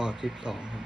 ต่อสิบสองครับ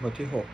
บทที่หก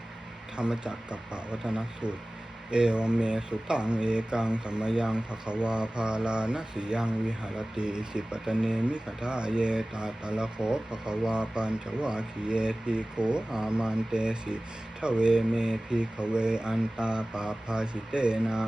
ธรรมจักรกับปวัฒนสูตร เอวเมสุตังเอกังสัมมยังภควาภาลานสิยังวิหารติสิปตเนมิขทาเยตาตาละโขภควาปัญจวาคีเยทีโขอามันเตสิทเวเมพีขเวอันตาปาภาสิเตนะ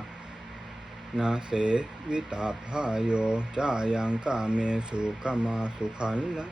นาเสวิตาพาโยจายังกาเมสุกามาสุขันละ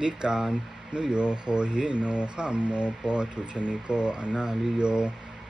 ลิการนุโยโคหิโนข้ามโมโปทุชนิโกอนาลิโย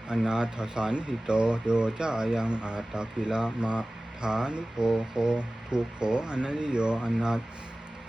อนาถสันหิโตโยจายังอาตากิละมาฐานุโภโคทุโขอนาลิโยอนา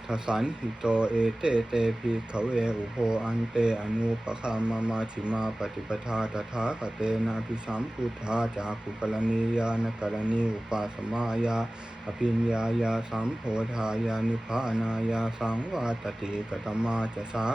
ทสันหิโตเอเตเตภิกขเวอุโภอันเตอนุปคามามาชิมาปฏิปทาตถาคเตนาพิสัมพุทธาจากุกรณียานกรณีอุปาสมายาอภิญญายาสัมโพธายานิพพานายาสังวาตติกตมาจะสา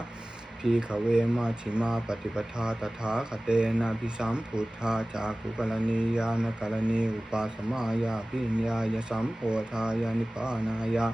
พีขเวมาชิมาปฏิปทาตถาคเตนะพิสัมพุทธาจากุกรณียานกรณีอุปาสมายาภิญญายาสัมโพธายานิพพานายา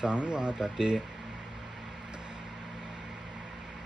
สังวาตติ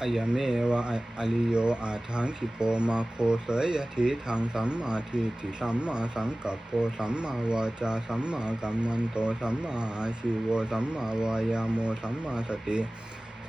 อายเมวะอริโยอาทังคิโกมาโคเสยทิทางสัมมาทิฏฐิสัมมาสังกัปโปสัมมาวาจาสัมมากัมมันโตสัมมาอาชีโวสัมมาวายาโมสัมมาสติ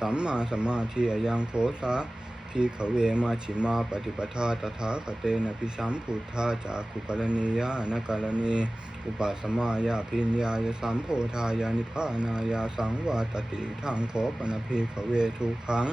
สัมมาสมาธิยังโคสาพีขเวมาชิมาปฏิปทาตถาคเตนะพิสัมพุทธาจากขุกรณียานกรณี อุปาสมายาพิญญายสัมโพธายานิพานายาสังวาตติทางโคปนพีขเวทุกขัง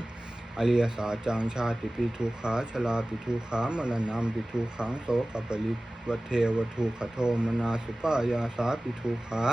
อริยสาจังชาติปิทุขาชลาปิทุขามรณะปิทุขังโสกปริวเทวทุขโทมนาสุปายาสาปิทุขา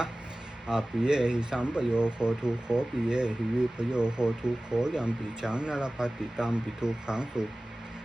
อาปิเยหิสัมปโยโคทุโคปิเยหิวิปโยโคทุโคยัมปิชังนรปฏิตัมปิทุขังสุ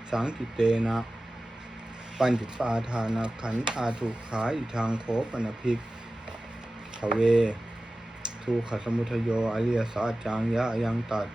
สังกิเตนะ ปัญจิปาทานาขันธาทุขาอิทางโคปนภิกขเว ทุขสมุทโยอริยสัจจังยะยังตัด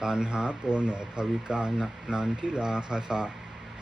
ตันหาโปโนภวิกานะนันทิลาคาสะ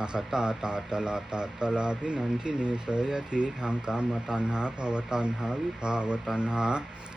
หคตาตาตลาตาตลาพินันทินีเสยทีทางกามตันหาภาวตันหาวิภาวตันหา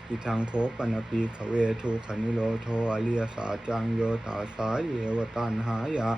อิทังโคปนปีขเวทุขนิโรโทอริยสาจังโยตาสายเยวตันหายะ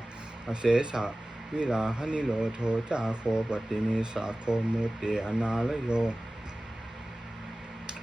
อเสสะวิลาหนิโรโทจาโคปตินิสาโคมุตเตอนาลโย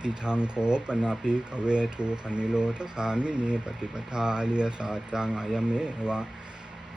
อิทังโคปนาภิกขเวทูขนิโรทคามินีปฏิปทาอริยสาจังอายเมวะ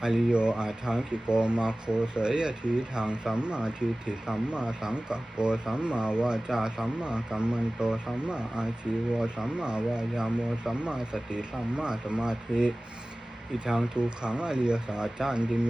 อริโยอาทังกิโกมาโคเสยทีทางสัมมาทิฏฐิสัมมาสังกัปโปสัมมาวาจาสัมมากัมมันโตสัมมาอาชีวสัมมาวายาโมสัมมาสติสัมมาสมาธิอิทังทุขังอริยสาจานติเม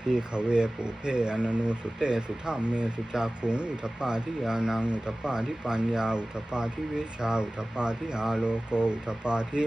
พีขเวปุเพอนันูสุเตสุธรรมเมสุจาขุงอุทปาทิยานังอุทปาทิปัญญาอุทปาทิวิชาอุทปาทิอาโลโกอุทปาทิ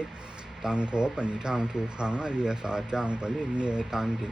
ตังโขปณิทังทุขังอริยสาจังปริเนตันติ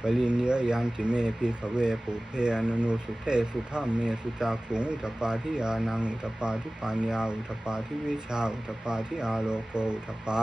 ปริเนยยันติเมพีขเวปุเพอนันูสุเตสุธรรมเมสุจาขุงอุทปาทิยานังอุทปาทิปัญญาอุทปาทิวิชาอุทปาทิอาโลโกอุทปา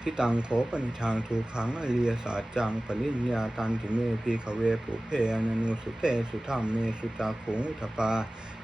ทิตังโขปนิทางทูขังอริยสาจังปริญญาตันติเมพีขเวปุเพอนันูสุเตสุธรรมเมสุจาขุงอุทปา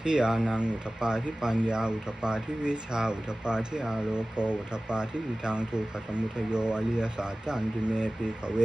ทิยานังอุทปาทิปัญญาอุทปาทิวิชาอุทปาทิอาโลโกอุทปาทิอิทางทูขสมุทโยอริยสาจันติเมพีขเว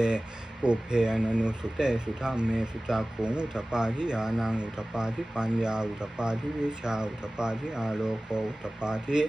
ปุเพอนนูสุเตสุธรรมเมสุจาขุงอุทปาทิยานังอุทปาทิปัญญาอุทปาทิวิชาอุทปาทิอาโลโกอุทปาทิ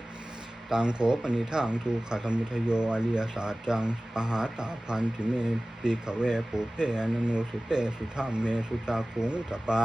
ตังโขปนิทังทูขสมุทโยอริยสาจังปหาตาพันธิเมปีขเวปุเพอนนูสุเตสุธรรมเมสุจาคุงอุตปา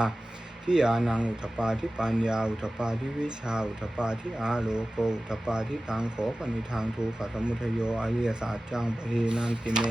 ทิยานังอุตปาทิปัญญาอุตปาทิวิชาอุตปาทิอาโลโกอุตปาทิตังโขปนิทังทูขสมุทโยอริยสาจังปหีนันติเม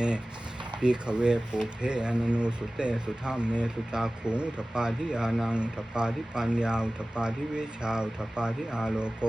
ปีขเวปุเพอนันูสุเตสุธรรมเมสุจาคุงอุตปาทิยานังอุตปาทิปัญญาอุตปาทิวิชาอุตปาทิอาโลโก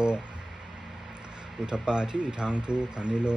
อุทปาที่ทางทุขันิโล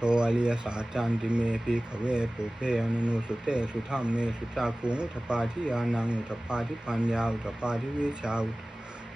โทอริยสาจันติเมพีขเวปุเพอนันูสุเตสุธรรมเมสุจาคุงอุทปาที่ยานังอุทปาที่ปัญญาอุทปาที่วิชา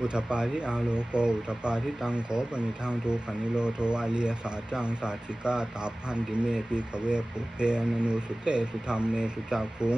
อุทปาที่อาโลโกอุทปาที่ตังโขปณิทางทุขันิโลโทอริยสาจังสาชิกาตาพันติเมพีขเวปุเพอนันูสุเตสุธรรมเมสุจาคุง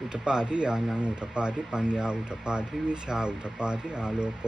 อุตปาทิยานังอุตปาทิปัญญาอุตปาทิวิชาอุตปาทิอาโลโก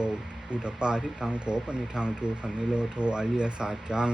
อุตปาทิตังโขปนิทังทูขันิโรโทอริยสัจจัง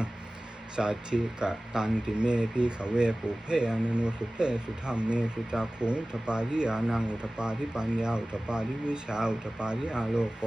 สาธิกะตันติเมพีขเวปุเพอนุโนสุเพสุธรรมเมสุจักขุงอุตปาทิยานังอุตปาทิปัญญาอุตปาทิวิชาอุตปาทิอาโลโก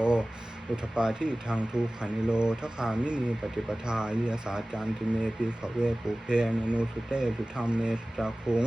อุตปาทิทางทูขันิโลทคามินีปฏิปทาเยสาจันติเมปีขเวปุเพอนุสุเตสุธรรมเมสุจักขุง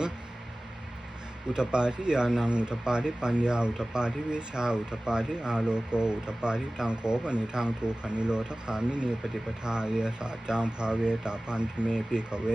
อุทปาทิยานังอุทปาทิปัญญาอุทปาทิวิชาอุทปาทิอาโลโกอุทปาทิตังโขปนิทางทูขันิโลทคามินีปฏิปทาเยสาจังภาเวตาพันติเมปีขเว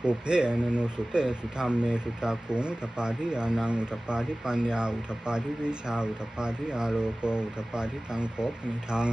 ปุเพอนนโนสุเตสุธรรมเมสุจาคุงอุทปาทิยานังอุทปาทิปัญญาอุทปาทิวิชาอุทปาทิอาโลโกอุทปาทิตังโคปนิทัง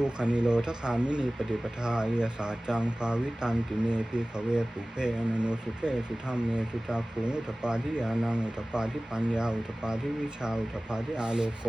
ทุกขนิโรธคามินีปฏิปทาเรียสาจังภาวิตันติเนพีขเวปุเพอนันโนสุเพสุธรรมเมสุจาคุงอุตปาทิยานังอุตปาทิปัญญาอุตปาทิวิชาอุตปาทิอาโลโก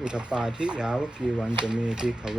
อุตปาทิยาวกีวันจะเมพีขเว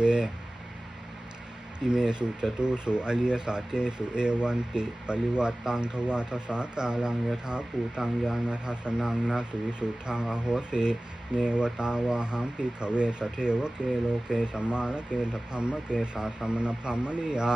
อิเมสุจตุสุอริยสาเจสุเอวันติ ปริวัตตังทวาทสากาลังยถาภูตังยานาทัสนังนาสุวิสุทังอโหสิเนวตาวาหังพิขเวสเทวเกโลเกสัมมาละเกสพัมมะเกสาสมณพรหมนิยา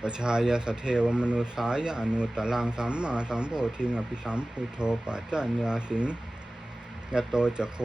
ปชายาสเทวมนุสายาอนุตตลังสัมมาสัมโพธิงอภิสัมพุทโธปัจจัญญาสิงยโตจะโค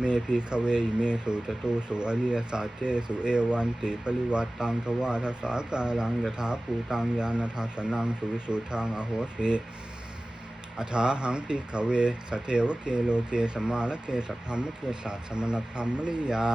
เมพีคเวอิเมสุจตุสุอริยสาเจสุเอวันติปริวัตตังทวาทสากาลังยถาภูตังยานาทัสนังสุวิสุทางอโหสิอัฐาหังพีขเวสเทวเกโลเกสมมาละเกสัพพมมเกสัสสมณพรหมลิยา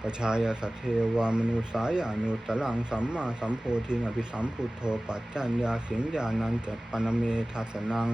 ปชายาสเทวามนุสายานุตลังสัมมาสัมโพธิอภิสัมพุทโธปัจจัญญาสิงญานันจัปนเมทัสนัง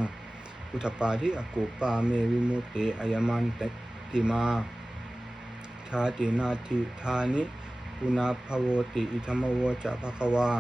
อุทปาทิอกุปาเมวิมุตติอายมันเต ติมาชาตินาทิธานิปุนาภโวติอิธรรมโวจะภควา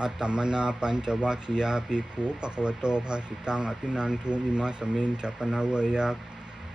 อัตตมนาปัญจวัคคียาปีขูภควโตภาสิตังอภินันทุอิมาสมิงจัปนาเวยาก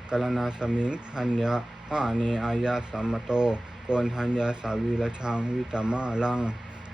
กลนาสมิงพัญญามาเนอายาสัมมโตโกนทัญญาสาวีรชังวิตามาลัง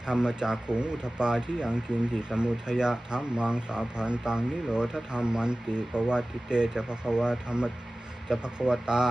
ธรรมจากขุงอุทปาที่ยังกินทิสมุทยะธรรมังสาพันตังนิโรธธรรมมันติปวัติเตจะภควาธรรม จะภควตา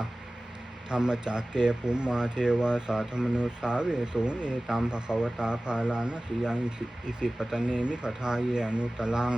ธรรมจากเกภุมมาเทวาสาธรรมนุสาเวสูงเอตัมภควตาภาลานสิยังอิสิปตเนมิขทาเยอนุตลัง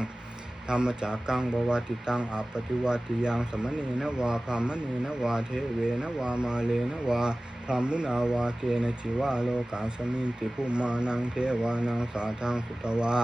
ธรรมจากกังบวติตังอาปฏิวัติยังสมณีนวาพรามณีนวาเทเวนวามาเลนวาพรมุนาวาเกนจิวาโลกาสมินติภุมานังเทวานังสาทังสุตวา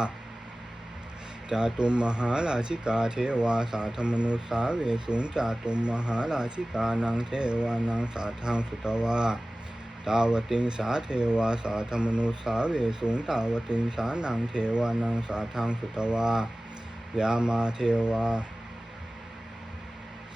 จาตุมมหาราชิกาเทวาสาธมนุสาเวสูงจาตุมมหาราชิกานังเทวานังสาทางสุตวาตาวติงสาเทวาสาธมนุสาเวสูงตาวติงสานังเทวานังสาทางสุตวายามาเทวา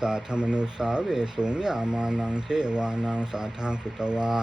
สาธมนุสาเวสูงยามานังเทวานังสาทางสุตวา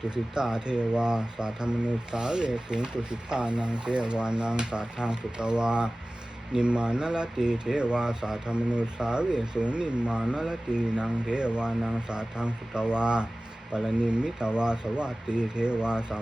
ตุสิตาเทวา สาธรรมนุสาเวสูงตุสิตานังเทวานังสาทางสุตวา นิมมานลตีเทวา สาธรรมนุสาเวสูงนิมมานลตีนังเทวานังสาทางสุตวาปรนิมิตวาสวัตตีเทวาสา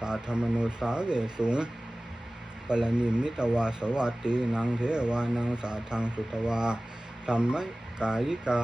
สาธรรมนุสาเวสูงปรนิมิตวาสวัตตีนังเทวานังสาทางสุตวาธรรมกายิกา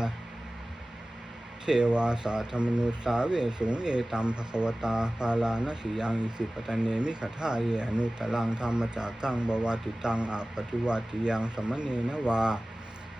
เทวาสาธรรมนุสาเวสูงเอตัมภควตาภาลานสียังอิสิปตเนมิขทาเยอนุตลังธรรมจากกังบวาติตังอาปฏิวัติยังสมณเนนวา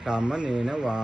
สามเณนวา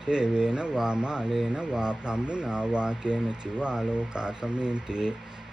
เทเวนวามาเลนวาพรหมุนาวาเกนจิวาโลกาสมินติ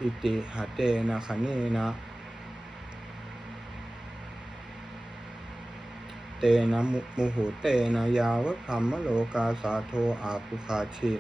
อิติหเตนะคเนนะ เตนะมุหุเตนะยาวะพรหมโลกาสาโทอาภุคาชิ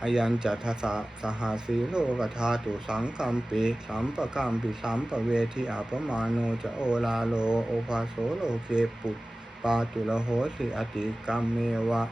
อายัญจัตสะสหาสีโลกธาตุสังกัมปิสัมปะกัมปิสัมปะเวทิอาปมาโนจะโอลาโลโอภาโสโลเกปุตปาตุละโหสิอติกัมเมวะ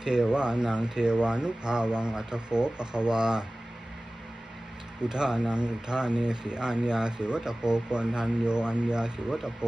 เทวานังเทวานุภาวังอัตโคปะควา อุทานังอุทาเนสิอัญญาสิวัตโพโกนทันโยอัญญาสิวัตโพ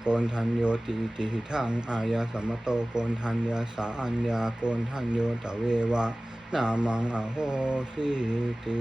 โกนทันโยติติหิทังอายาสัมมโตโกนทันยาสาอัญญาโกนทันโยตะเววะนามังอโหสิติ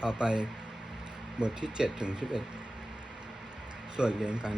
เอาไปบทที่เจ็ดถึงสิบเอ็ดส่วนเรียงกัน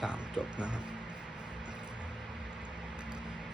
สามจบนะครับ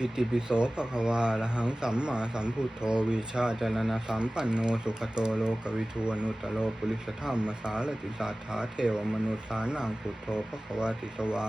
อิติปิโสภะคะวาละหังสัมมาสัมพุทโธวิชาจรณสัมปันโนสุขโตโลกวิทูอนุตโลปุริสธรรมสารติสาถาเทวมนุษสานังพุทโธภะคะวาติสวา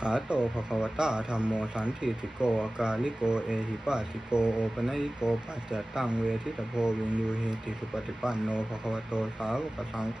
ขาโตภควตาธรรมโมสันติติโกอากาลิโกเอหิปัสสิโกโอปนัยโกปัจจตังเวทิตโพวินยูเฮติสุปฏิปันโนภควโตสาวกสังโฆ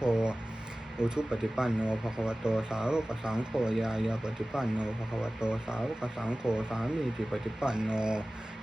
อุชุปฏิปันโนภควโตสาวกสังโฆยายาปฏิปันโนภควโตสาวกสังโฆสามีจิปฏิปันโน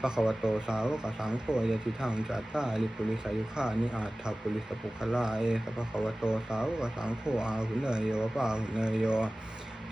ภควโตสาวกสังโฆยติทังจัตตาลิปุริสายุขานิอาถาปุริสปุคลาเอสภควโตสาวกสังโฆอาหุเนยโยปาหุเนยโย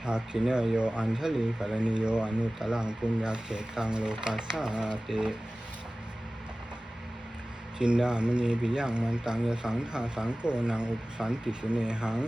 ทักขิเนยโยอัญชลีกรณิโยอนุตตลังปุญญาเขตังโลกัสสาติ จินดามณีปิยังมันตังยสังทาสังโกนังอุปสันติสเนหัง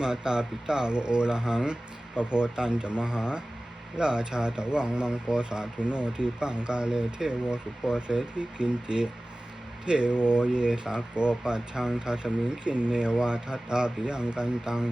มาตาปิตาวโอระหังปโพตันจะมหา ราชาตะวังมังโกสาธุโนทีปังกาเลเทโวสุโปเสทิกินจิเทโวเยสาโกปัจชังทัสมิงคินเนวาทัตตาปิยังกันตัง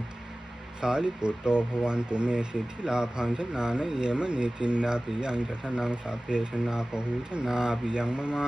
สาลิปุตโตภวันตุเมสิทิลาพังชนานเยมณีจินดาปิยังจัทนังสาเพชนาพหูชนาปิยังมะมะ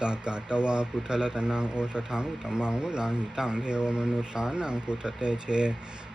สากาตวาพุทธรัตนังโอสถังอุตมังวลังหิตังเทวมนุษสานังพุทธเตเช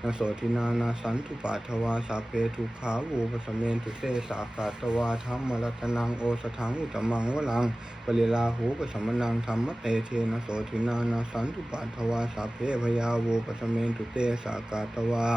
นโสทินานาสันตุปาทวาสาเพทุขาวูปสเมนตุเตสากาตวาธรรมรัตนังโอสถังอุตมังวลังปริลาหูปสมนังธรรมเตเชนโสทินานาสันตุปาทวาสาเพพยาวูปสเมนตุเตสากาตวา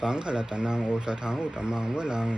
สังขรัตนังโอสถังอุตมังวลัง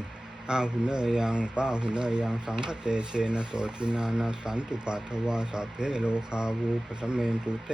อาหุเนยังป้าหุเนยังสังคเตเชนะโสทินานาสันตุปัทวาสัพเพโลคาวูปสมเมนตุเต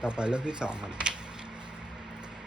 ต่อไปเรื่องที่สองครับ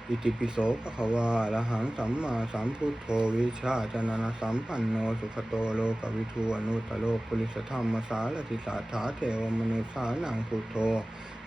อิติปิโสภะคะวาอะระหังสัมมาสัมพุทโธวิชาจานาสัมปันโนสุขโตโลกวิทูอนุตตโลปุริสธรรมสารติสาถาเทวมนุสานังพุทโธ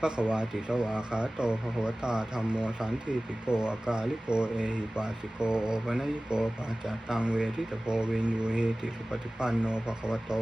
พระขวาติสวาขาโตภะขวตาธรรมโมสันติติโกอากาลิโกเอหิปาสิโกโอปนัยโกปาจจตังเวทิตโพวินยูเฮติสุปฏิปันโนภะคะวโต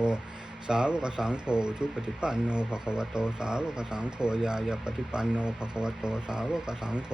สาวกสังโฆชุปฏิปันโนภะคะวโต สาวกสังโฆยายาปฏิปันโนภะคะวโต สาวกสังโฆ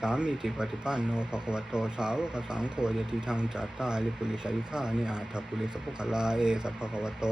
สามีติปฏิปันโนภะคะวโต สาวกสังโฆยติทางจัตตาลิปุริสัยฆานิอาทัปปุริสปุคลาเอสัพพะคะวโต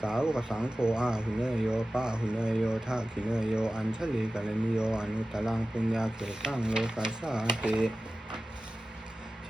สาวกสังโฆอาหุเนโยป้าหุเนโยท่าขิเนโย อัญชลีกัลนิโยอนุตตลังปุญญาเขตังโลกัสสาติ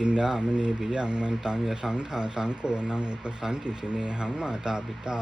จินดามณีปิยังมันตังยสังทาสังโกนังอุปสันติสิเนหังมาตาปิตา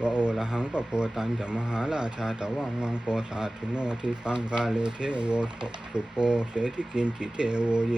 วะโอละหังปะโพตันจะมหาราชาตะวังมังโปสาธุโนทิปังกาเลเทโวสุโปเสทิกินจิเทโวเย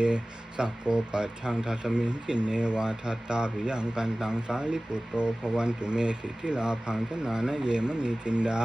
สัพโกปัจชังทัสมิงกินเนวาทัตตาปิยังกันตังสาลิปุตโตภวันตุเมสิทิลาพังชนานเยมณีจินดา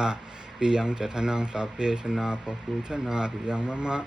ปิยังจัทนังสัพเพชนาภคูชนาปิยังมะมะ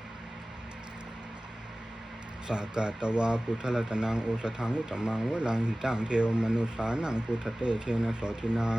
สากาตวาพุทธรัตนังโอสถังอุตมังวลังหิตังเทวมนุษสานังพุทธเตเชนะโสทินา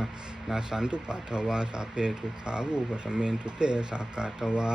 นาสันตุปัทวาสาเพทุขาวูปสเมนตุเตสากาตวา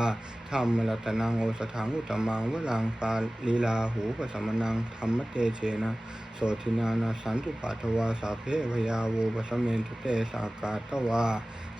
ธรรมรัตนังโอสถังอุตมังวลังปาลีลาหูปสมนังธรรมเตเชนะโสทินานาสันตุปัทวาสาเพพยาวูปสเมนตุเตสากาตวา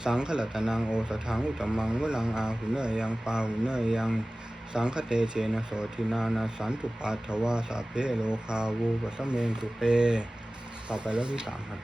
สังขรัตนังโอสถังอุตมังวลังอาหุเนยังปาหุเนยัง สังคเตเชนะโสทินานาสันตุปัทวาสัพเพโลคาวูปสเมนตุเต ต่อไปเรื่องที่สามครับ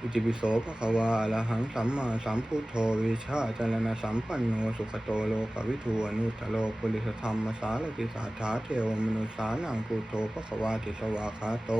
อิติปิโสภควาอะระหังสัมมาสัมพุทโธวิชาจารณสัมปันโนสุขโตโลกวิทูอนุตโลปุริสธรรมสารติสาถาเทวมนุสานังพุทโธภควาติสวาคาโต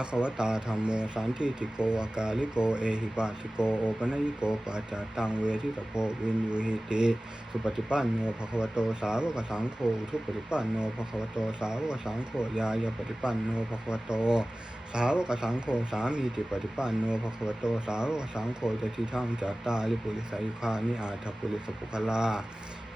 ะคะวตาธรรมโมสันติติโกอากาลิโกเอหิปัสสิโกโอปนัยโกปัจจตังเวทิตโพวินยูหิติสุปฏิปันโนภะคะวโตสาวกสังโฆทุปฏิปันโนภะคะวโตสาวกสังโฆยายปฏิปันโนภะคะวโต สาวกสังโฆสามีติปฏิปันโนภะคะวะโตสาวกสังโฆจะทิทังจัตตาลิปุริสัยคานิอาทัปปุริสปุคลา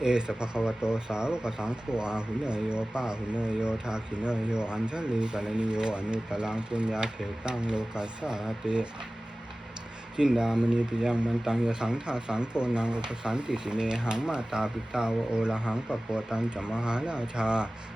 เอสภควโตสาวกสังโฆอาหุเนยโยป้าหุเนยโยทาคิเนยโยอัญชลีกัลนิโยอนุตตลังปุญญาเขตังโลกัสสาติ จินดามณีปิยังมันตังยสังทาสังโกนังอุปสันติสิเนหังมาตาปิตาวโอละหังปะโปตันจมหาราชา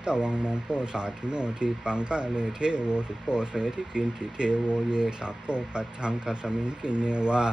ตะวังมองโปสาธุโนทีปังกะเลเทโวสุโปเสทิกินติเทโวเยสักโกปัจชังกัสมิงกินเนวา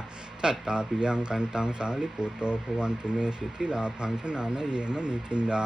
ทัตตาปิยังกันตังสาลิปุตโตภวันตุเมสิทธิลาพังชนานเยมณีจินดา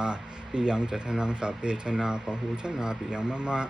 ปิยังจัทนังสัพเพชนาปหูชนาปิยังมะมะ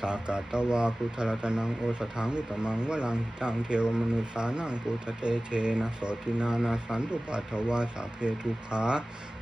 สากาตวาพุทธรัตนังโอสถังอุตมังวลังตังเทวมนุสานังพุทธเตเชนะโสตินานาสันตุปัทวาสาเพทุขา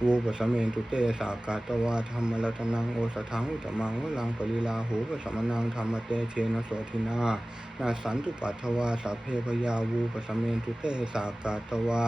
วูปสเมนตุเตสากาตวาธรรมรัตนังโอสถังอุตมังวลังปริลาหูปสมนังธรรมเตเชนะโสตินานาสันตุปัทวาสาเพพยาวูปสเมนตุเตสากาตวา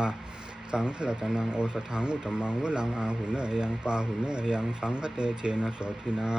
สังขลัตนังโอสถังอุตมังวลังอาหุเนยังปาหุเนยังสังคเตเชนะโสทินา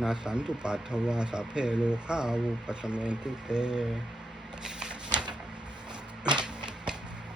นาสันตุปัทวาสาเพโลคาวุปสเมนตุเต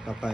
ต่อไป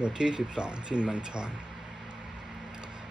บทที่สิบสองชินบัญชร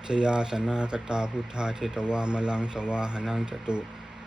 ชยาสนากตาพุทธาเชตวามลังสวาหนังจตุ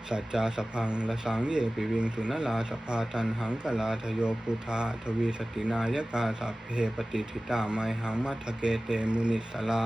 สัจจาสพังละสังเยปิวิงสุนลาสภาตันหังกลาทโยพุทธาทวีสตินายกาสัพเพปฏิทิตาไมหังมัทเกเตมุนิสลา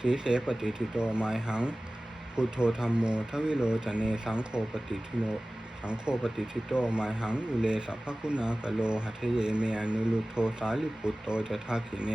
สีเสปฏิทิโตไมหัง พุทโธธรรมโมทวิโลจเนสังโฆปฏิทิโน สังโฆปฏิทิโตหมาหังอุเลสัพพคุณากโลหัทเยเมอนุลุโทสาลิปุตโตจะทาขิเน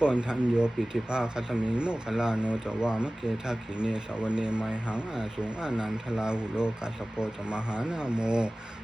ก่อนทันโยปิธิภาคัสมิงโมคลาโนจะว่ามะเกทาขิเนสวเนไมหังอาสูงอานันทลาหุโลกัสสโปจะมหานาโม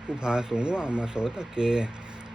อุภาสูงว่ามาโสตะเก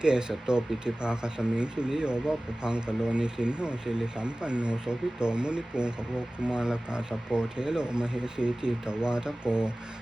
เกสโตปิธิภาคสมิงสุริโยวะปุพังกโลนิสินโหสิริสัมปันโนโสภิโตมุนิปุงขโวกุมารกาสโปเทโลมเหสีติตวาทโก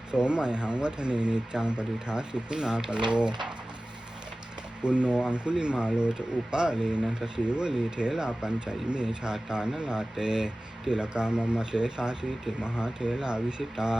โสมัยหังวัฒเนนิจังปฏิทาสิกุณากโลปุณโนอังคุลิมาโลจะอุปาเลนันทสีวลีเทลาปัญจอิเมชาตานลาเต ติลกามมเสสาสีติมหาเทลาวิชิตา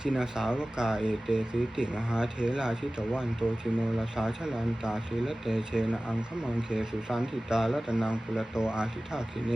ชินาสาวกาเอเตสีติมหาเทลาชิตวันโตชิโนลสาชลันตาศีลเตเชนะอังคมังเคสุสันติตาลัตนังปุระโตอาสิทาคิเน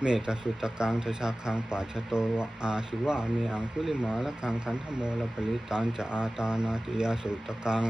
เมตสุตกังชชาคังปัจโตวะอาสิวะเมอังคุลิมาละคังคันธโมละปริตันจะอาตานาติยาสุตกัง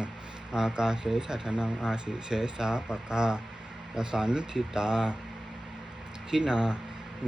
อากาเสชะทนังอาสิเสสาปกาลสันทิตาทินา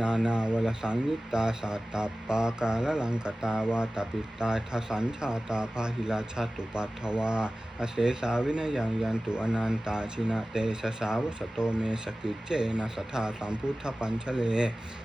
นานาวลสังยุตตาสาตาปากาละลังกตาวาตปิตาทสัญชาตาพาหิราชาตุปัตถวา อเสสาวินยังยันตุอนันตาชินาเตชะสาวสโตเมสกิจเจนะสัทธาสัมพุทธปัญชเล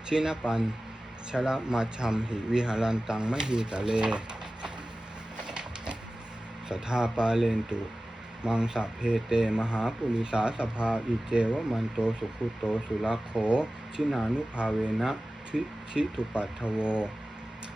ชินปันชละมาชัมหิวิหารันตังมหิตะเลสัทธาปาเลนตุมังสะเพเต มหาปุริสาสภาอิเจวมันโตสุขุโตสุรโข ชินานุภาเวนะชิชิตุปัทโว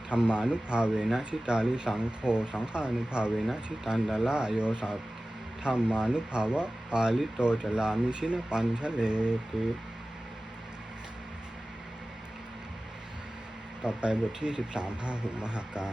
ธรรมานุภาเวนะชิตาลิสังโฆสังฆานุภาเวนะชิตันดาลาโยสัพธรรมานุภาวะปาลิโตจลามิชินปัญชเลติต่อไปบทที่13พาหุมหากา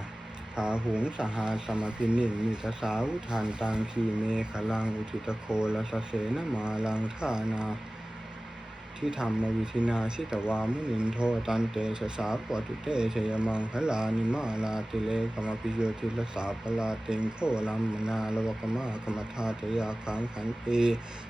พาหุงสหาสมพินิมิสสาวุทานตังคีเมขลังอุทิตโคลสเสนมาลังท่านา ที่ธรรมวิธินาชิตวามุนินโทตันเตชะสาปตุเตชยมังคลานิมาลาติเลกมปิโยติลสาปลาเต็งโคลัมมนาลวกมากมทาตยาขังขันตี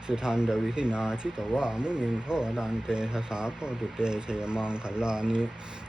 สุทันเดวิธินาชิตวามุนินโทตันเตชะสาปตุเตชยมังคลานิ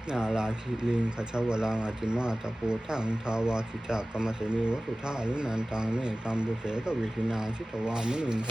นาลาคิลิงขชาวลังอจิมาตะปูทังทาวาคิจักกรรมเสมีวัสุธาลุนันตังเมตัมบุเสกวิธินาชิตวามุนินโท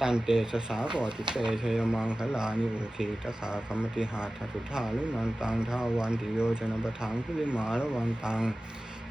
ตันเตสสาปอติเตชยมังคลานิโอเคตขาคมติหาทัตุธาลุนันตังทาวันติโยจนปทังคุลิมาละวันตัง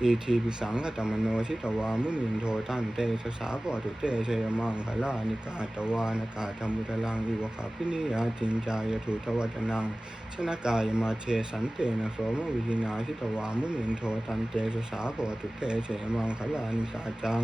อีทีปิสังคตมโนชิตวามุนินโทตันเตสสาปอตุเตชยมังคลานิกาตวานกาธรรมุตลังอิวขาพินิยาจินจายถุตวัจนังชนะกายมาเชสันเตนะโสมวิหินาชิตวามุนินโทตันเตสสาโพตุเตเฉมังคลานิสาจัง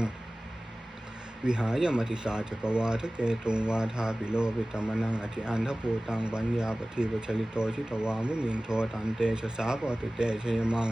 วิหายมติสาจักวาทเกตุงวาทาปิโลปิตมนังอธิอันทภูตังปัญญาปฏิปชลิโตชิตวามุนินโทตันเตสสาโพตุเตเฉมัง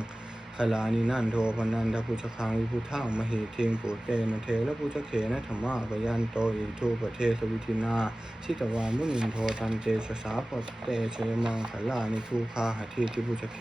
คลานินันโทพนันทพุชคังวิพุทังมหิทิงปุเตนเทระพุชเขนะธรรมะปยันโตอิทูปเทสวิธินาชิตวามุนินโทตันเตสสาปตเตชยมังขลานิทูคาหทิทิบุชเค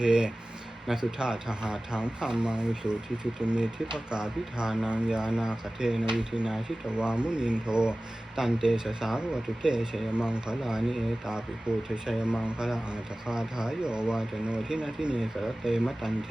นาสุธาทหาถังพามังวิสุทิจุตเมทิปกาพิธานังยานาคเทนวิธินาชิตวามุนินโท ตันเตสสาวตุเตชยมังคลานิเอตาปิปูเทชยมังคลาอังตคาทายโยวาจโนทินาทิเนสรเตมตันเท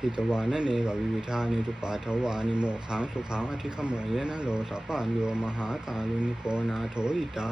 หิตวานเนกวิวิธานิทุปาทวานิโมขังสุขังอธิขมเยนะโลสัพพานโยมหาการุณิโกนาโถอิตา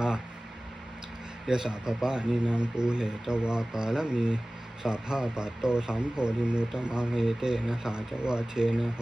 ยะสาภปะนินางปูเหตวาปาลมี สาภาปัตโตสัมโพธิมุตมังเอเตนะสาจวะเชนะโห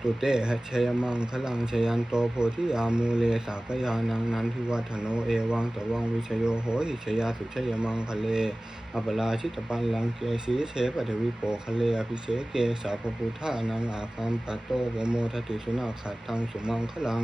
ตุเตหัชยมังคลังชยันโตโพธิยามูเลสากยานังนันทิวัฒโนเอวังตวังวิชโยโหหิชยาสุชยมังคะเลอัปลาชิตปันลังเกสีเชปทวิโปคะเลอภิเชเกสาพพุทธานังอาคัมปัตโตโกโมทติสุนาขัดตังสุมังคลัง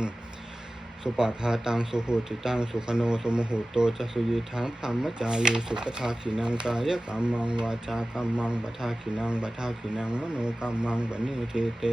สุปาทาตังสุหูติตังสุขโนสุมหุโตจะสุยีทังพรหมจายุสุปทาขินังกายกรรมังวาจากรรมังปทาขินังปทาขินังมโนกรรมังปณิเทเต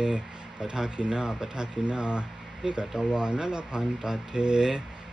ปทาขินาปทาขินานิกตวานลพันตเท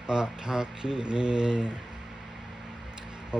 ปทาขิเน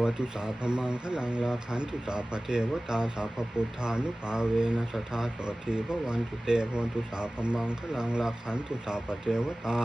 วตุสาพมังคลังลาขันตุสาพเทวตาสาพพุทธานุภาเวนะสทธาโสทีพระวันตุเตพนตุสาพมังคลังลาขันตุสาพเทวตา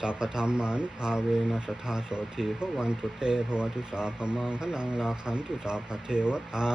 สาพธรรมานุภาเวนะสทธาโสทีพระวันตุเตพวันตุสาพมังคลังลาขันตุสาพเทวตา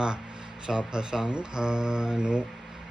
สาพสังฆานุ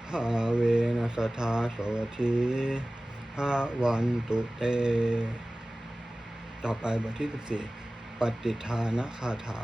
ภาเวนะสทธาโสทีพระวันตุเต ต่อไปบทที่14 ปฏิทานคาถา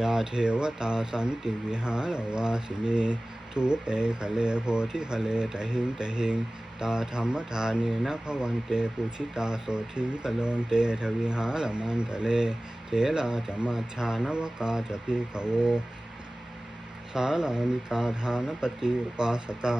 ยาเทวตาสันติวิหารวาสินีทุเปคะเลโพธิคะเลตะหิงตะหิง ตาธรรมธานีนภวันเตปุชิตาโสทิงกะโลนเตทวิหารมันทะเลเถลาจะมาชานวกาจะพีขโวสาลานิกาทานปฏิอุปาสกา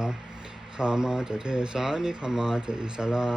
ขามาจะเทสานิขมาจะอิสลา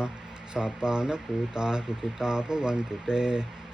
สัปปานภูตาสุขิตาพระวันตุเต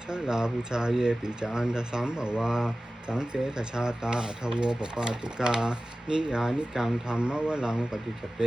ชาลาภูชาเยปิจาอันทสัมภวา สังเสทชาตาอัทโวปปาติกา นิยานิกังธรรมวลังปฏิจเต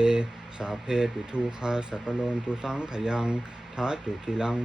สาเพปิทูคาสัพโลนตุสังขยังท้าจุติลัง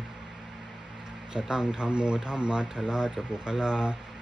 สตังธรรมโมธรรมัทธลาจปุคลา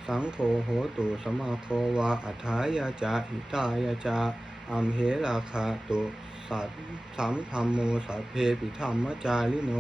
สังโฆโหตุสมาโควาอัฏฐายาจาหิตายาจาอัมเหราคาตุส ตสัมธรรมโมสัพเพปิธรรมจาริโน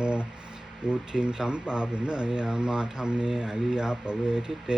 อุทิงสัมปาปุเนยามาธรรมเนอริยาปเวทิเต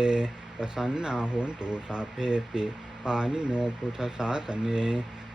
ปสันนาโหนตุสัพเพปิปานิโนพุทธสาสเน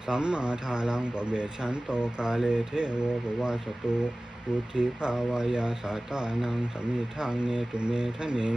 สัมมาทาลังปเบชันโตกาเลเทโวปวาสตุอุทิภาวายาสาตานังสมิทางเนตุเมทะเนง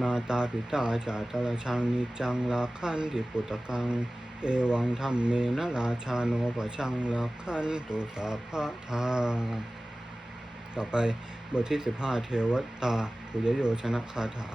นาตาปิตาจาตระชังนิจังลาคันติปุตตะกัง เอวังธรรมเมนะราชาโนปะชังลาคันตุสาภาทา ต่อไปบทที่15เทวตาปุยโยชนะคาถา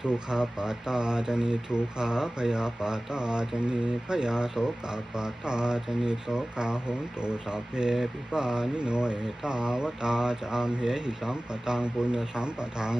ทุคาปาตาจนีทุขาพยาปาตาจนีพยาโสกาปาตาจนีโสกาโหนตุสัพเพปิปานิโนเอตาวตาจะอามเหหิสัมปะตังปุญญสัมปะทัง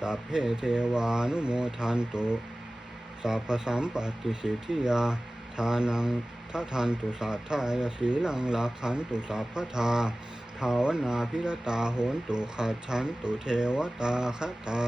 สัพเพเทวานุโมทันตุ สัพพสัมปติสิทธิยา ทานังทัทันตุสัทธายสีลังลักขันตุสัพพทาภาวนาพิรตาโหนตุขัดฉันตุเทวตาคตา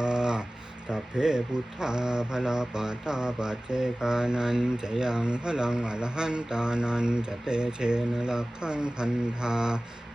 สัพเพพุทธาพลาปาตาปัจเจกานันจะยังพลังอรหันตานันจะเตเชนลักขังพันธา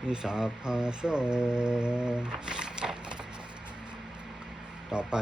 นิสาภาโซต่อไป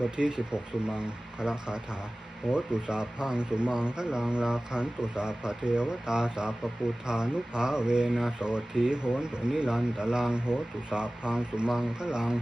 บทที่ 16 สุมังคละคาถา โหตุสาพังสุมังคลังลาคันตุสาพเทวตาสาปปุทานุภาเวนะโสทีโหนตุนิรันตลังโหตุสาพังสุมังคลัง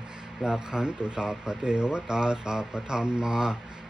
ลาคันตุสาพเทวตาสาปธรรมมา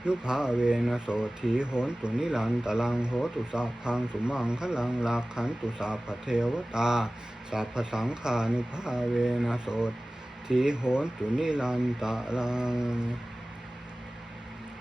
นุภาเวนะโสทีโหนตุนิรันตลังโหตุสาพังสุมังคลังลาคันตุสาพเทวตาสาพสังขานุภาเวนะโสทีโหนตุนิรันตลัง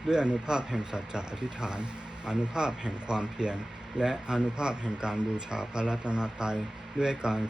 ด้วยอนุภาพแห่งสัจจะอธิษฐาน อนุภาพแห่งความเพียร และอนุภาพแห่งการบูชาพระรัตนตรัยด้วยการ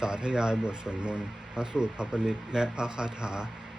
สาธยายบทสวดมนต์พระสูตรพระปริตและพระคาถา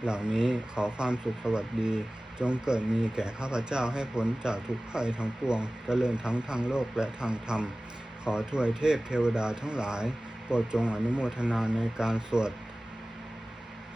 เหล่านี้ขอความสุขสวัสดี จงเกิดมีแก่ข้าพเจ้าให้พ้นจากทุกภัยทั้งปวงเจริญทั้งทางโลกและทางธรรม ขอถวยเทพเทวดาทั้งหลาย โปรดจงอนุโมทนาในการสวด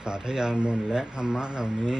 สาธยายมนต์และธรรมะเหล่านี้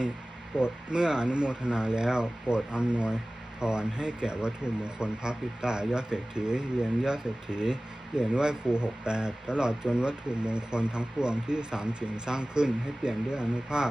ปรดเมื่ออนุโมทนาแล้วโปรดอำนวยพรให้แก่วัตถุมงคลพระปิตายอดเศรษฐีเหรียญยอดเศรษฐีเหรียญไหว้ครูหกแปดตลอดจนวัตถุมงคลทั้งปวงที่สามสิ่งสร้างขึ้นให้เปลี่ยนด้วยอนุภาพ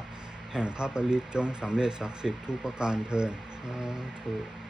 แห่งพระปริตจงสำเร็จศักดิ์สิทธิ์ทุกประการเทินสาธุ